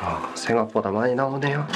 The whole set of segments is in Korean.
아, 생각보다 많이 나오네요.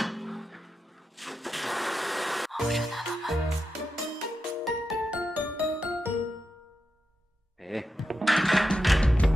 네.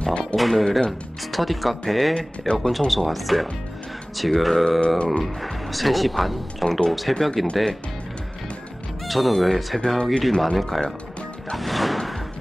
아, 오늘은 스터디 카페에 에어컨 청소 왔어요. 지금 3시 반 정도 새벽인데 저는 왜 새벽 일이 많을까요? 야,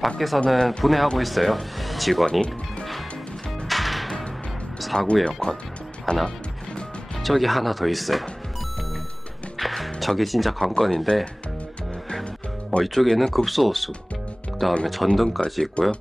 밖에서는 분해하고 있어요. 직원이. 사구 에어컨 하나. 저기 하나 더 있어요. 저게 진짜 관건인데 어, 이쪽에는 급소호수 그 다음에 전등까지 있고요.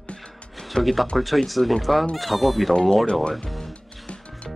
저기 딱 걸쳐 있으니까 작업이 너무 어려워요.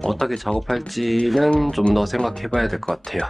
어떻게 작업할지는 좀 더 생각해 봐야 될 것 같아요.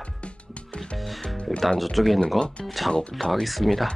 일단 저쪽에 있는 거 작업부터 하겠습니다.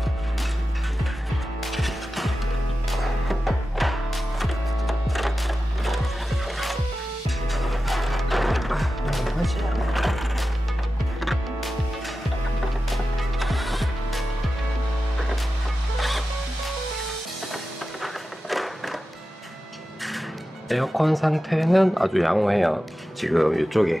에어컨 상태는 아주 양호해요. 지금 이쪽에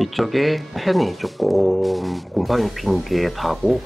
이쪽에 팬이 조금 곰팡이 핀 게 다고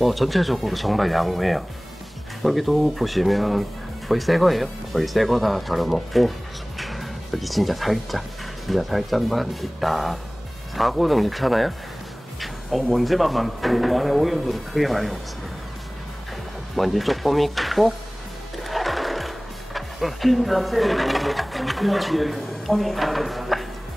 어, 전체적으로 정말 양호해요. 여기도 보시면 거의 새 거예요. 거의 새 거나 다름없고 여기 진짜 살짝 진짜 살짝만 있다. 사고는 괜찮아요? 어, 먼지만 많고 안에 오염도도 크게 많이 없어요. 먼지 조금 있고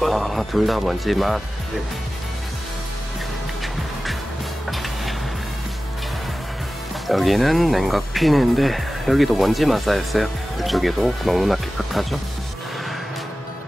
아, 둘 다 먼지만 네. 여기는 냉각 핀인데 여기도 먼지만 쌓였어요. 이쪽에도 너무나 깨끗하죠?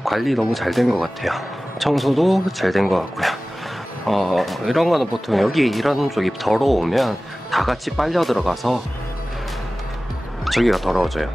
관리 너무 잘 된 것 같아요. 청소도 잘 된 것 같고요. 어, 이런 거는 보통 여기 이런 쪽이 더러우면 다 같이 빨려 들어가서 저기가 더러워져요.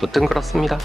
무튼 그렇습니다.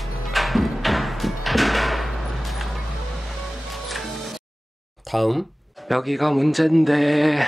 다음. 여기가 문제인데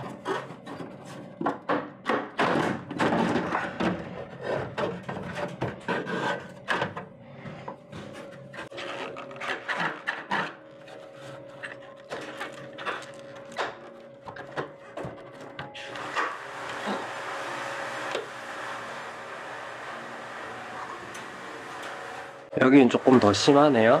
여기는 조금 더 심하네요.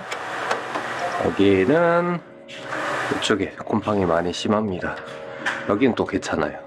여기는 이쪽에 곰팡이 많이 심합니다. 여기는 또 괜찮아요.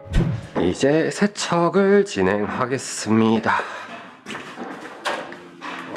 이제 세척을 진행하겠습니다.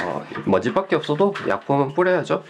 어, 먼지밖에 없어도 약품은 뿌려야죠.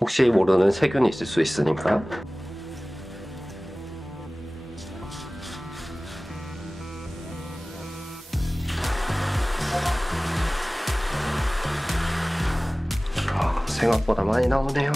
혹시 모르는 세균이 있을 수 있으니까 생각보다 많이 나오네요.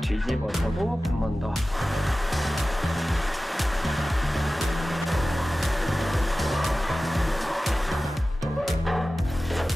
뒤집어서도 한 번 더.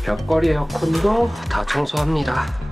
벽걸이 에어컨도 다 청소합니다.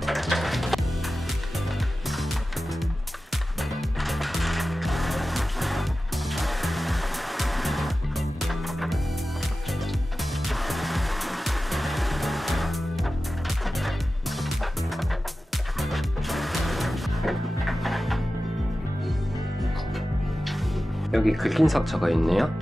여기 긁힌 상처가 있네요.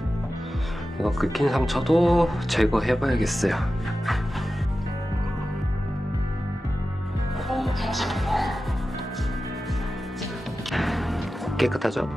이거 긁힌 상처도 제거해 봐야겠어요. 깨끗하죠?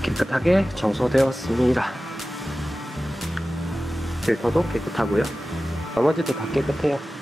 깨끗하게 정소되었습니다. 필터도 깨끗하고요. 나머지도 다 깨끗해요.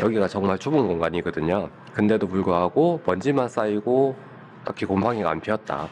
여기가 정말 좁은 공간이거든요. 근데도 불구하고 먼지만 쌓이고 딱히 곰팡이가 안 피었다.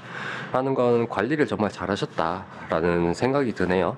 라는 건 관리를 정말 잘하셨다라는 생각이 드네요.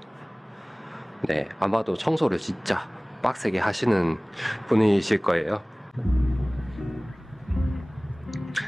네, 아마도 청소를 진짜 빡세게 하시는 분이실 거예요.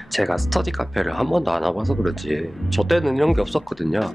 제가 스터디 카페를 한 번도 안 와봐서 그렇지 저 때는 이런 게 없었거든요.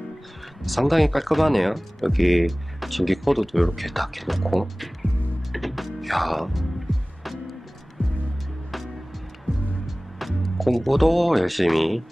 상당히 깔끔하네요. 여기 전기 코드도 이렇게 딱 해놓고 야 공부도 열심히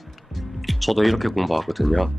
저도 이렇게 공부하거든요.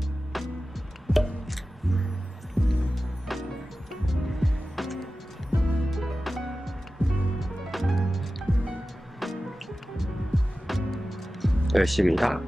열심히다.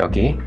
여기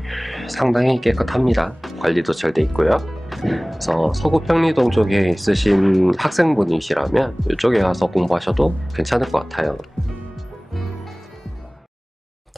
상당히 깨끗합니다. 관리도 잘 돼 있고요. 그래서 서구 평리동 쪽에 있으신 학생분이시라면 이쪽에 와서 공부하셔도 괜찮을 것 같아요.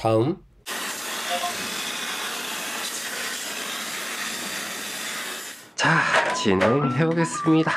다음 자 진행해 보겠습니다.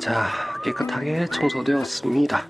자 깨끗하게 청소되었습니다.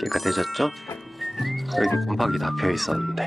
깨끗해졌죠? 여기 곰팡이 다 펴 있었는데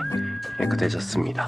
깨끗해졌습니다.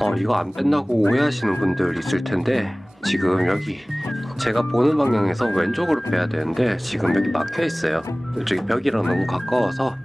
어 이거 안 뺀다고 오해하시는 분들 있을 텐데 지금 여기 제가 보는 방향에서 왼쪽으로 빼야 되는데 지금 여기 막혀 있어요. 이쪽이 벽이랑 너무 가까워서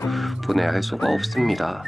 분해할 수가 없습니다.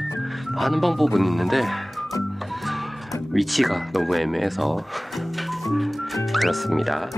하는 방법은 있는데 위치가 너무 애매해서 그렇습니다.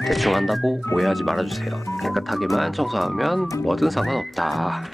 대충 한다고 오해하지 말아주세요. 깨끗하게만 청소하면 뭐든 상관없다.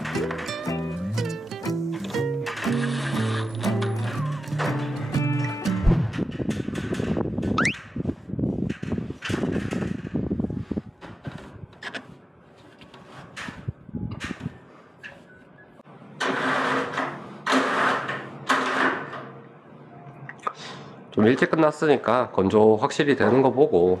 좀 일찍 끝났으니까 건조 확실히 되는 거 보고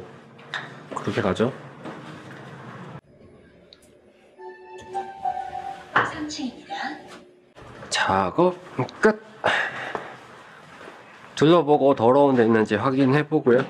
그렇게 가죠. 3층입니다. 작업 끝. 둘러보고 더러운 데 있는지 확인해 보고요.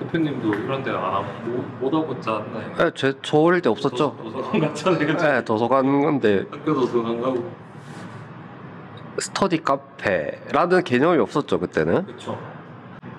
대표님도 이런 데안 하고 못 와봤지 않나요? 네, 제, 저 어릴 때 없었죠? 도- 도서관 갔잖아요. 네, 도서관 건데 학교 도서관 가고. 스터디 카페라는 개념이 없었죠 그때는. 그쵸.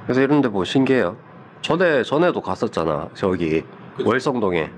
그래서 이런데 뭐 신기해요. 전에 전에도 갔었잖아 저기 그쵸. 월성동에.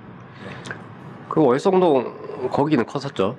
그 월성동 거기는 컸었죠.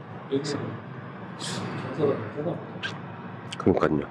그러니까요.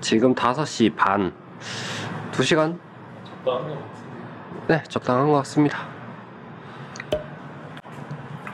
지금 5시 반. 2시간? 적당한 거 같은데. 네, 적당한 것 같습니다.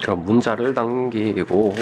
그럼 문자를 당기고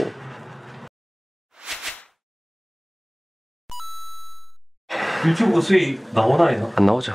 유튜브 수익 나오나요? 안 나오죠.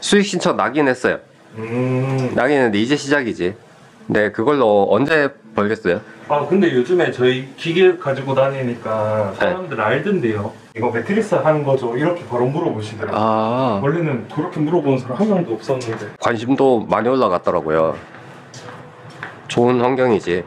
수익 신청 나긴 했어요. 음. 나긴 했는데 이제 시작이지. 네, 그걸로 언제 벌겠어요? 아 근데 요즘에 저희 기계 가지고 다니니까 사람들 알던데요. 이거 매트리스 하는 거죠? 이렇게 바로 물어보시더라고요. 아, 원래는 그렇게 물어보는 사람 한 명도 없었는데. 관심도 많이 올라갔더라고요. 좋은 환경이지.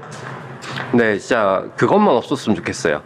근데 진짜 그것만 없었으면 좋겠어요.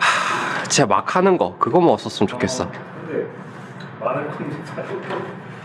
하, 진짜 막 하는 거 그것만 없었으면 좋겠어. 컴퓨터.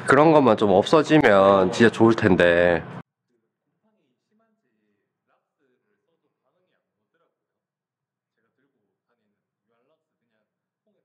그런 것만 좀 없어지면 진짜 좋을 텐데